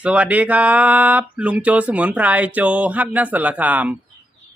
สวัสดีครับ ลุงโจสมุนไพรโจฮักนัสารคาม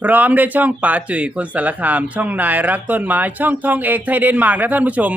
พร้อมด้วยช่องป๋าจุ๋ยคนสารคาม ช่องนายรักต้นไม้ช่องทองเอกไทยเดนมาร์กนะท่านผู้ชม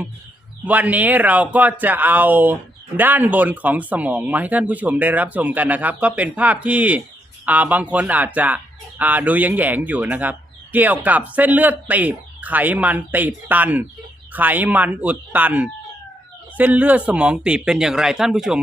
วันนี้เราก็จะเอาด้านบนของสมองมาให้ท่านผู้ชมได้รับชมกันนะครับ ก็เป็นภาพที่อ่าบางคนอาจจะอ่าดูแยงๆอยู่นะครับ เกี่ยวกับเส้นเลือดตีบ ไขมันตีบตัน ไขมันอุดตัน เส้นเลือดสมองตีบเป็นอย่างไรท่านผู้ชม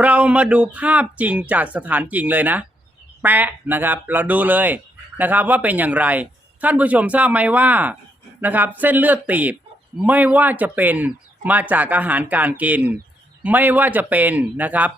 เรามาดูภาพจริงจากสถานจริงเลยนะ แปะนะครับ เราดูเลยนะครับว่าเป็นอย่างไร ท่านผู้ชมทราบไหมว่านะครับ เส้นเลือดตีบไม่ว่าจะเป็นมาจากอาหารการกิน ไม่ว่าจะเป็นนะครับ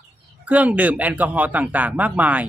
เครื่องดื่มแอลกอฮอล์ต่างๆ มากมาย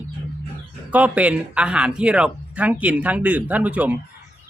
ก็เป็นอาหารที่เราทั้งกินทั้งดื่มท่านผู้ชม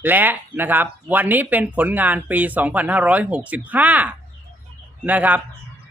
และนะครับวันนี้เป็นผลงานปี 2565 นะครับ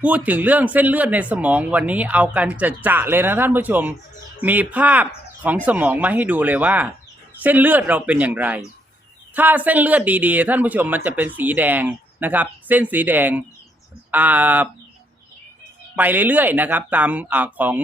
พูดถึงเรื่องเส้นเลือดในสมองวันนี้เอากันจะจะเลยนะท่านผู้ชม มีภาพของสมองมาให้ดูเลยว่า เส้นเลือดเราเป็นอย่างไร ถ้าเส้นเลือดดีๆ ท่านผู้ชมมันจะเป็นสีแดงนะครับ เส้นสีแดงอ่าไปเรื่อยๆนะครับ ตามอาของ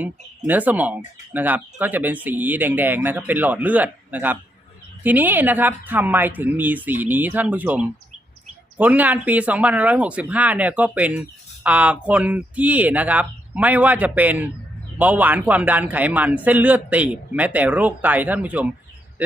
เนื้อสมองนะครับ ก็จะเป็นสีแดงๆนะครับเป็นหลอดเลือดนะครับ ทีนี้นะครับทำไมถึงมีสีนี้ท่านผู้ชม ผลงานปี 2565 เนี่ยก็เป็น คนที่นะครับไม่ว่าจะเป็นเบาหวานความดันไขมัน เส้นเลือดตีบ แม้แต่โรคไตท่านผู้ชม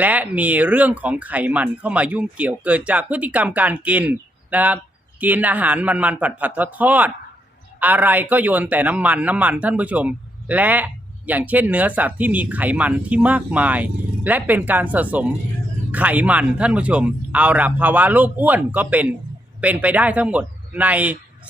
และมีเรื่องของไขมันเข้ามายุ่งเกี่ยวเกิดจากพฤติกรรมการกินนะครับกินอาหารมันๆผัดผัดทอดทอดอะไรก็โยนแต่น้ำมันน้ำมันท่านผู้ชม และอย่างเช่นเนื้อสัตว์ที่มีไขมันที่มากมาย และเป็นการสะสมไขมันท่านผู้ชม เอาละภาวะโรคอ้วนก็เป็นเป็นไปได้ทั้งหมดใน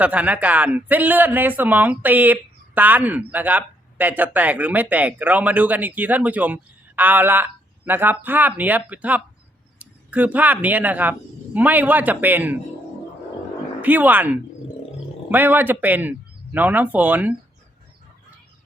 สถานการณ์ เส้นเลือดในสมองตีบตันนะครับ แต่จะแตกหรือไม่แตกเรามาดูกันอีกทีท่านผู้ชม เอาละนะครับ ภาพนี้ยภาคือภาพนี้นะครับ ไม่ว่าจะเป็นพี่วัน ไม่ว่าจะเป็นน้องน้ำฝน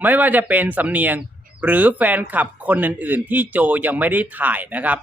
ไม่ว่าจะเป็นสำเนียงหรือแฟนคลับคนอื่น ๆ ที่โจยังไม่ได้ถ่ายนะครับ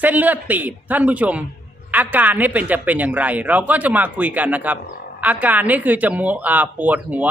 เส้นเลือดตีบท่านผู้ชม อาการนี้เป็นจะเป็นอย่างไร เราก็จะมาคุยกันนะครับ อาการนี้คือจะมัวปวดหัว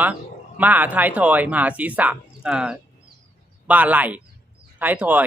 มาหาท้ายทอยมาหาศีรษะบ่าไหล่ท้ายทอย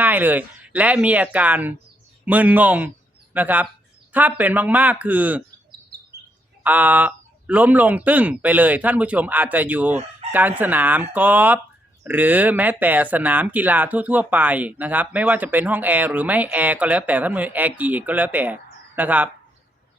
ง่ายๆเลย และมีอาการมึนงงนะครับ ถ้าเป็นมากๆคืออล้มลงตึ้งไปเลยท่านผู้ชมอาจจะอยู่การสนามกอล์ฟหรือแม้แต่สนามกีฬาทั่ว ๆ ไปนะครับ ไม่ว่าจะเป็นห้องแอร์หรือไม่แอร์ก็แล้วแต่ท่านผู้แอร์กี่ก็แล้วแต่นะครับ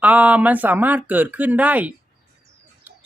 อ่ามันสามารถเกิดขึ้นได้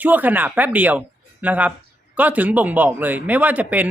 ชั่วขณะแป๊บเดียวนะครับ ก็ถึงบ่งบอกเลย ไม่ว่าจะเป็น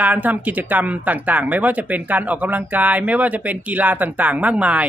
การทำกิจกรรมต่างๆ ไม่ว่าจะเป็นการออกกำลังกาย ไม่ว่าจะเป็นกีฬาต่างๆ มากมาย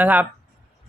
นะครับ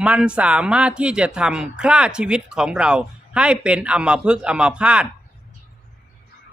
มันสามารถที่จะทำค่าชีวิตของเราให้เป็นอัมพฤกอัมพาต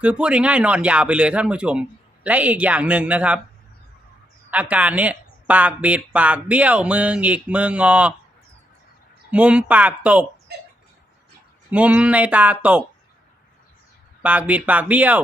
คือพูดง่ายๆนอนยาวไปเลยท่านผู้ชม และอีกอย่างหนึ่งนะครับ อาการนี้ปากบิดปากเบี้ยวมือหงิกมืองอ มุมปากตก มุมในตาตก ปากบิดปากเบี้ยว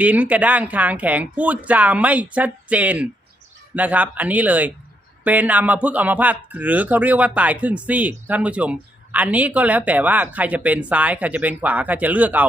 ลิ้นกระด้างคางแข็ง พูดจาไม่ชัดเจนนะครับ อันนี้เลยเป็นอัมพฤกษ์อัมพาตหรือเขาเรียกว่าตายครึ่งซีกท่านผู้ชม อันนี้ก็แล้วแต่ว่าใครจะเป็นซ้ายใครจะเป็นขวาใครจะเลือกเอา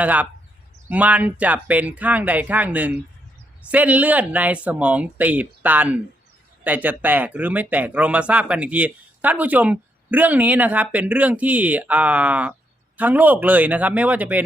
นะครับ มันจะเป็นข้างใดข้างหนึ่ง เส้นเลือดในสมองตีบตัน แต่จะแตกหรือไม่แตกเรามาทราบกันอีกที ท่านผู้ชมเรื่องนี้นะครับเป็นเรื่องที่ทั้งโลกเลยนะครับ ไม่ว่าจะเป็น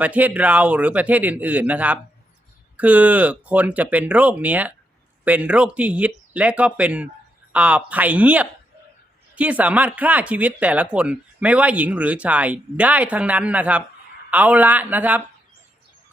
ประเทศเราหรือประเทศอื่น ๆนะครับ คือคนจะเป็นโรคเนี้ยเป็นโรคที่ฮิตและก็เป็นภัยเงียบที่สามารถฆ่าชีวิตแต่ละคนไม่ว่าหญิงหรือชายได้ทั้งนั้นนะครับ เอาละนะครับ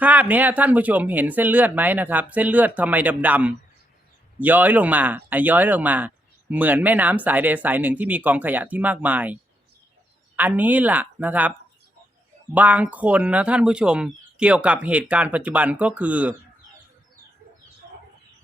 ภาพนี้ท่านผู้ชมเห็นเส้นเลือดไหมนะครับ เส้นเลือดทำไมดำๆย้อยลงมาอะย้อยลงมา เหมือนแม่น้ำสายใดสายหนึ่งที่มีกองขยะที่มากมาย อันนี้ล่ะนะครับ บางคนนะท่านผู้ชมเกี่ยวกับเหตุการณ์ปัจจุบันก็คือ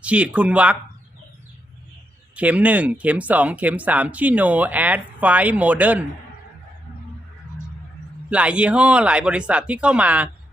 ฉีดคุณวัคเข็มหนึ่งเข็มสองเข็มสามชิโนแอดไฟโมเดิร์นหลายยี่ห้อหลายบริษัทที่เข้ามา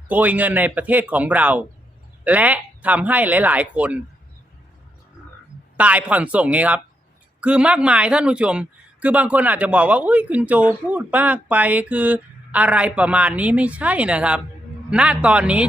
โกยเงินในประเทศของเรา และทำให้หลาย ๆ คน ตายผ่อนส่งไงครับ คือมากมายท่านผู้ชม คือบางคนอาจจะบอกว่า อุ้ยคุณโจพูดมากไป คืออะไรประมาณนี้ไม่ใช่นะครับ ณ ตอนนี้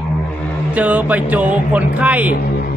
เจอไปโจคนไข้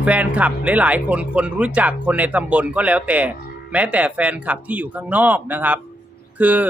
แฟนคลับหลาย ๆ คน คนรู้จักคนในตำบลก็แล้วแต่ แม้แต่แฟนคลับที่อยู่ข้างนอกนะครับ คือ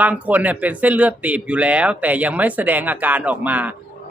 บางคนเนี่ยเป็นเส้นเลือดตีบอยู่แล้ว แต่ยังไม่แสดงอาการออกมา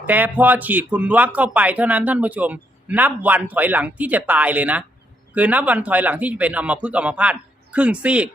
แต่พอฉีดคุณวักเข้าไปเท่านั้นท่านผู้ชม นับวันถอยหลังที่จะตายเลยนะ คือนับวันถอยหลังที่จะเป็นอัมพฤกษ์อัมพาตครึ่งซีก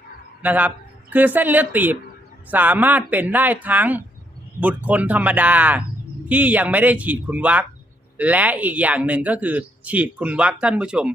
นะครับ คือเส้นเลือดตีบสามารถเป็นได้ทั้งบุตรคนธรรมดาที่ยังไม่ได้ฉีดคุณวักและอีกอย่างหนึ่งก็คือ ฉีดคุณวักท่านผู้ชม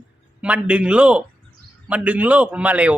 มันดึงโลกมันดึงโลกมาเร็ว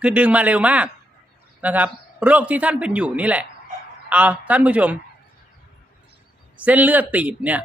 คือดึงมาเร็วมากนะครับ โรคที่ท่านเป็นอยู่นี่แหละเอาท่านผู้ชม เส้นเลือดตีบเนี่ย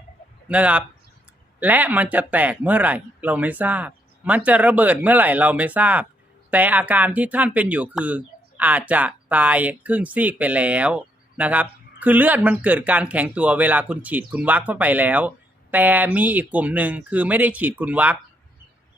นะครับ และมันจะแตกเมื่อไหร่ เราไม่ทราบ มันจะระเบิดเมื่อไหร่เราไม่ทราบ แต่อาการที่ท่านเป็นอยู่คือ อาจจะตายครึ่งซีกไปแล้วนะครับ คือเลือดมันเกิดการแข็งตัวเวลาคุณฉีดคุณวักเข้าไปแล้ว แต่มีอีกกลุ่มหนึ่งคือไม่ได้ฉีดคุณวัก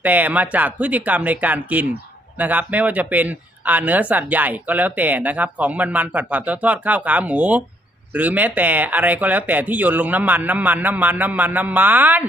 แต่มาจากพฤติกรรมในการกินนะครับ ไม่ว่าจะเป็นอ่าเนื้อสัตว์ใหญ่ก็แล้วแต่นะครับ ของมันมันผัดผัดทอดทอดข้าวขาหมู หรือแม้แต่อะไรก็แล้วแต่ที่โยนลงน้ำมันน้ำมันน้ำมันน้ำมันน้ำมัน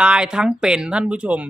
ตายทั้งเป็นท่านผู้ชม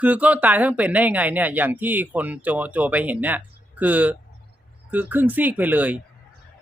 คือก็ตายทั้งเป็นได้ยังไงเนี่ย อย่างที่คนโจโจไปเห็นเนี่ย คือคือครึ่งซีกไปเลย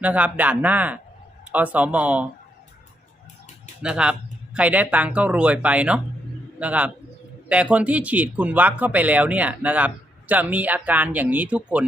นะครับ ด่านหน้าอสมนะครับ ใครได้ตังก็รวยไปเนาะนะครับ แต่คนที่ฉีดคุณวัคเข้าไปแล้วเนี่ยนะครับ จะมีอาการอย่างนี้ทุกคน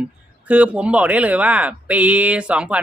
คือผมบอกได้เลยว่าปี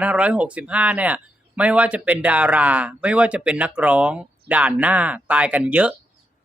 2565 เนี่ย ไม่ว่าจะเป็นดารา ไม่ว่าจะเป็นนักร้อง ด่านหน้าตายกันเยอะ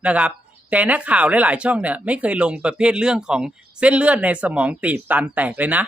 นะครับ แต่นักข่าวหลาย ๆ ช่องเนี่ยไม่เคยลงประเภทเรื่องของเส้นเลือดในสมองตีบตันแตกเลยนะ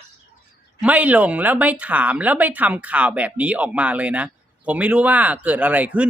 ไม่ลงแล้วไม่ถามแล้วไม่ทำข่าวแบบนี้ออกมาเลยนะ ผมไม่รู้ว่าเกิดอะไรขึ้น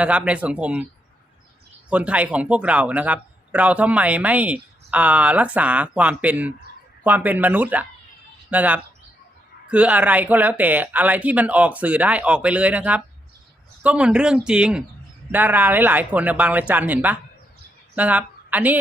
นะครับ ในสังคมคนไทยของพวกเรานะครับ เราทำไมไม่รักษาความเป็นความเป็นมนุษย์อะนะครับ คืออะไรก็แล้วแต่อะไรที่มันออกสื่อได้ออกไปเลยนะครับ ก็มันเรื่องจริง ดาราหลาย ๆ คนเนี่ยบางระจันเห็นปะนะครับ อันนี้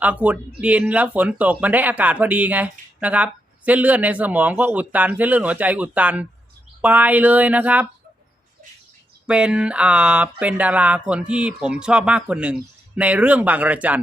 เอ่อขุดดินแล้วฝนตกมันได้อากาศพอดีไงนะครับ เส้นเลือดในสมองก็อุดตัน เส้นเลือดหัวใจอุดตันไปเลยนะครับ เป็นอ่าเป็นดาราคนที่ผมชอบมากคนหนึ่งในเรื่องบางระจัน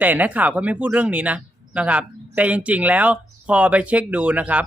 แต่นักข่าวเขาไม่พูดเรื่องนี้นะนะครับ แต่จริง ๆ แล้วพอไปเช็คดูนะครับ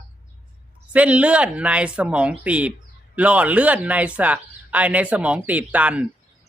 เส้นเลือดในสมองตีบ หลอดเลือดในสะไอในสมองตีบตัน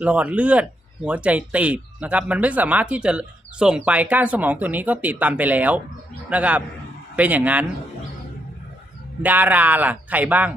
หลอดเลือด หัวใจตีบนะครับ มันไม่สามารถที่จะส่งไปก้านสมองตัวนี้ก็ตีบตันไปแล้วนะครับ เป็นอย่างนั้น ดาราล่ะ ใครบ้าง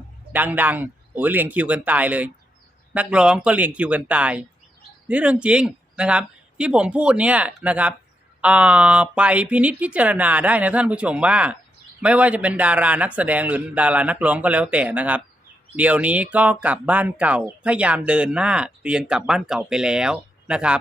ดังๆโอ้ยเรียงคิวกันตายเลย นักร้องก็เรียงคิวกันตาย นี่เรื่องจริงนะครับ ที่ผมพูดเนี่ยนะครับอ่าไปพินิจพิจารณาได้นะท่านผู้ชมว่า ไม่ว่าจะเป็นดารานักแสดงหรือดารานักร้องก็แล้วแต่นะครับ เดี๋ยวนี้ก็กลับบ้านเก่าพยายามเดินหน้าเรียงกลับบ้านเก่าไปแล้วนะครับ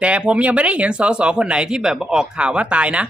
แต่ผมยังไม่ได้เห็นสสคนไหนที่แบบว่าออกข่าวว่าตายนะ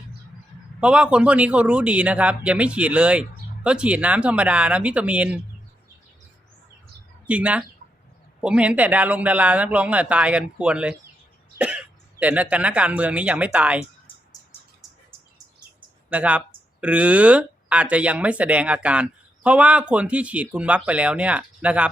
เพราะว่าคนพวกนี้เขารู้ดีนะครับ ยังไม่ฉีดเลยก็ฉีดน้ำธรรมดานะวิตามิน จริงนะ ผมเห็นแต่ดารงดารานักร้องอะตายกันพวนเลย แต่นักการนักการเมืองนี้ยังไม่ตายนะครับ หรืออาจจะยังไม่แสดงอาการ เพราะว่าคนที่ฉีดคุณวัคไปแล้วเนี่ยนะครับ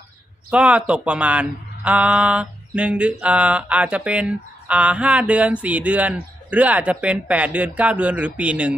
ก็ตกประมาณอ่าหนึ่งอนอ่าอาจจะเป็นอ่าห้าเดือนสี่เดือน หรืออาจจะเป็นแปดเดือนเก้าเดือนหรือปีหนึ่ง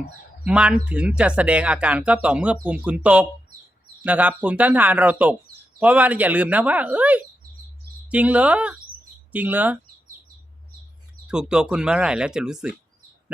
มันถึงจะแสดงอาการก็ต่อเมื่อภูมิคุณตกนะครับภูมิต้านทานเราตก เพราะว่าอย่าลืมนะว่า เอ้ย จริงเหรอจริงเหรอถูกตัวคุณเมื่อไหร่แล้วจะรู้สึก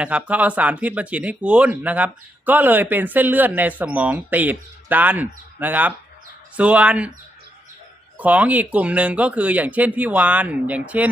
นะครับเขาเอาสารพิษมาฉีดให้คุณนะครับ ก็เลยเป็นเส้นเลือดในสมองตีบ ตันนะครับ ส่วนของอีกกลุ่มหนึ่งก็คืออย่างเช่นพี่วานอย่างเช่น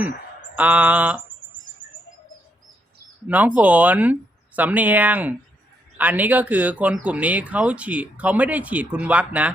น้องฝนสำเนียง อันนี้ก็คือคนกลุ่มนี้เขาฉีดเขาไม่ได้ฉีดคุณวักนะ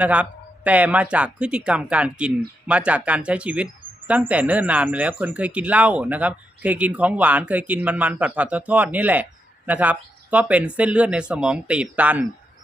นะครับ แต่มาจากพฤติกรรมการกิน มาจากการใช้ชีวิตตั้งแต่เนิ่นนานมาแล้ว คนเคยกินเหล้านะครับ เคยกินของหวานเคยกินมันๆผัดผัดๆทอดๆนี่แหละนะครับ ก็เป็นเส้นเลือดในสมองตีบตัน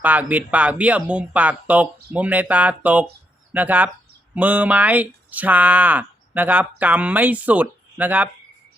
ปากบิดปากเบี้ยวมุมปากตก มุมในตาตกนะครับ มือไม้ชานะครับกำไม่สุดนะครับ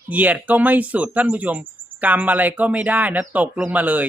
เหยียดก็ไม่สุดท่านผู้ชมกำอะไรก็ไม่ได้นะตกลงมาเลย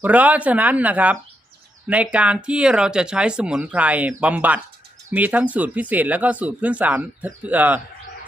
เพราะฉะนั้นนะครับ ในการที่เราจะใช้สมุนไพรบำบัดมีทั้งสูตรพิเศษแล้วก็สูตรพื้นฐานเออ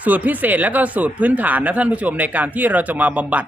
สูตรพิเศษแล้วก็สูตรพื้นฐานนะท่านผู้ชมในการที่เราจะมาบำบัด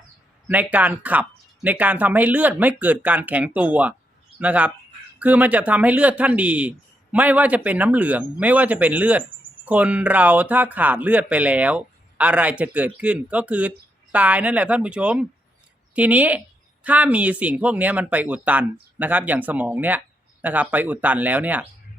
ในการขับในการทำให้เลือดไม่เกิดการแข็งตัว นะครับ คือมันจะทำให้เลือดท่านดี ไม่ว่าจะเป็นน้ำเหลือง ไม่ว่าจะเป็นเลือด คนเราถ้าขาดเลือดไปแล้ว อะไรจะเกิดขึ้นก็คือตายนั่นแหละท่านผู้ชม ทีนี้ถ้ามีสิ่งพวกนี้มันไปอุดตันนะครับ อย่างสมองเนี่ยนะครับ ไปอุดตันแล้วเนี่ย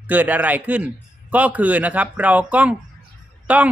เกิดอะไรขึ้น ก็คือนะครับเราก็ต้อง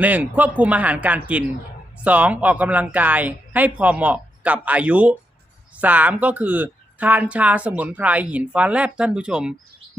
หนึ่งควบคุมอาหารการกินสองออกกำลังกายให้พอเหมาะกับอายุสามก็คือ ทานชาสมุนไพรหินฟ้าแลบท่านผู้ชม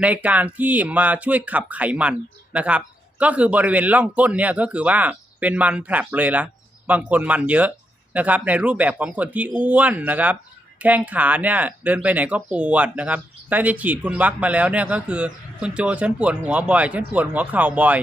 ในการที่มาช่วยขับไขมันนะครับ ก็คือบริเวณร่องก้นเนี่ยก็คือว่าเป็นมันแผลบเลยละบางคนมันเยอะนะครับ ในรูปแบบของคนที่อ้วนนะครับ แข้งขาเนี่ยเดินไปไหนก็ปวดนะครับตั้งแต่ฉีดคุณวักมาแล้วเนี่ยก็คือคุณโจฉันปวดหัวบ่อย ฉันปวดหัวเข่าบ่อย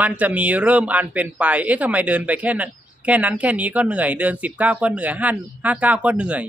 มันจะมีเริ่มอันเป็นไป เอ๊ะทำไมเดินไปแค่นั้นแค่นั้นแค่นี้ก็เหนื่อยเดินสิบเก้าก็เหนื่อยห้าห้าเก้าก็เหนื่อย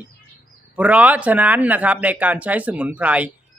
เพราะฉะนั้นนะครับในการใช้สมุนไพร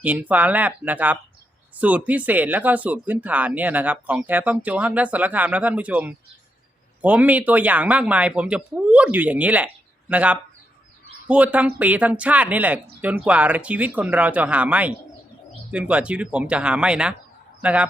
หินฟ้าแลบนะครับ สูตรพิเศษแล้วก็สูตรพื้นฐานเนี่ยนะครับ ของแท้ต้องโจฮักดัสสารคามนะท่านผู้ชม ผมมีตัวอย่างมากมาย ผมจะพูดอยู่อย่างนี้แหละนะครับ พูดทั้งปีทั้งชาตินี่แหละ จนกว่าชีวิตคนเราจะหาไม่จนกว่าชีวิตผมจะหาไม่นะนะครับ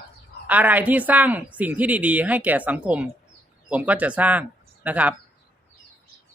อะไรที่สร้างสิ่งที่ดีๆ ให้แก่สังคม ผมก็จะสร้างนะครับ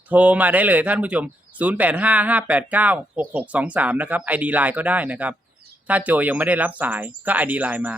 โทรมาได้เลยท่านผู้ชม 0855896623 นะครับ ID Line ก็ได้นะครับ ถ้าโจยังไม่ได้รับสายก็ ID Line มา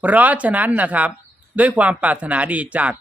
เพราะฉะนั้นนะครับ ด้วยความปรารถนาดีจาก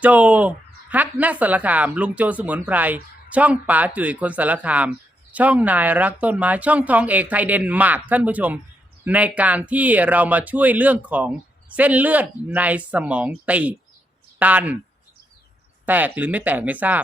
โจฮักนักสารคาม ลุงโจสมุนไพร ช่องป๋าจุ๋ยคนสารคาม ช่องนายรักต้นไม้ ช่องทองเอกไทยเดนมาร์กท่านผู้ชม ในการที่เรามาช่วยเรื่องของเส้นเลือดในสมองตีบตัน แตกหรือไม่แตกไม่ทราบ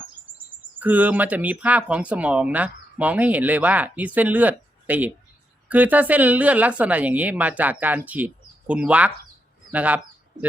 คือมันจะมีภาพของสมองนะ มองให้เห็นเลยว่านี่เส้นเลือดตีบ คือถ้าเส้นเลือดลักษณะอย่างนี้มาจากการฉีดคุณวักนะครับ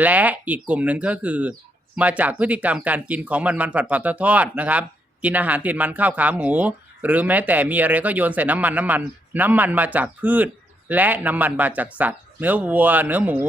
และอีกกลุ่มหนึ่งก็คือมาจากพฤติกรรมการกินของมันมันผัดผัดทอดนะครับ กินอาหารติดมันข้าวขาหมู หรือแม้แต่มีอะไรก็โยนใส่น้ำมันน้ำมัน น้ำมันมาจากพืช และน้ำมันมาจากสัตว์ เนื้อวัว เนื้อหมู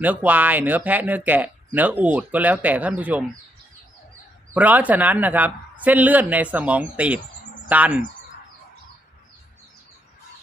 เนื้อควาย เนื้อแพะเนื้อแกะ เนื้ออูดก็แล้วแต่ท่านผู้ชม เพราะฉะนั้นนะครับ เส้นเลือดในสมองตีบตัน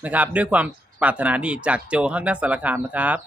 นะครับ ด้วยความปรารถนาดีจากโจฮักนักสารคามนะครับ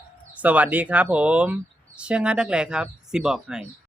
สวัสดีครับผม เชื่องัดดักแลครับสิบอกให้